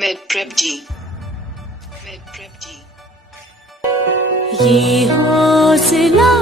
मैं प्रेम जी। मैं प्रेम जी। ये हौसला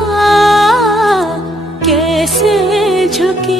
कैसे झुके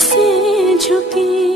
से झुकी।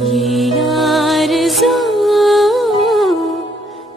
ये यार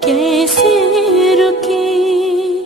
कैसे रुकी?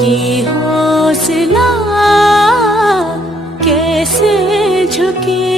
ये हौसला कैसे झुकी?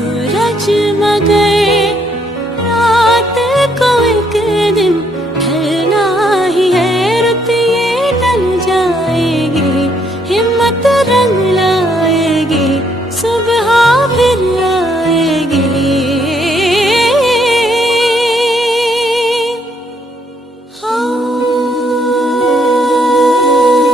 रंग लाएगी सुबह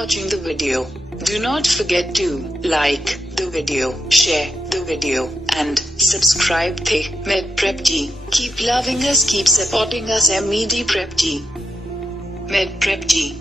watching the video. Do not forget to like the video, share the video, and subscribe the Med Prep G. Keep loving us, keep supporting us, MED Prep G. Med Prep G.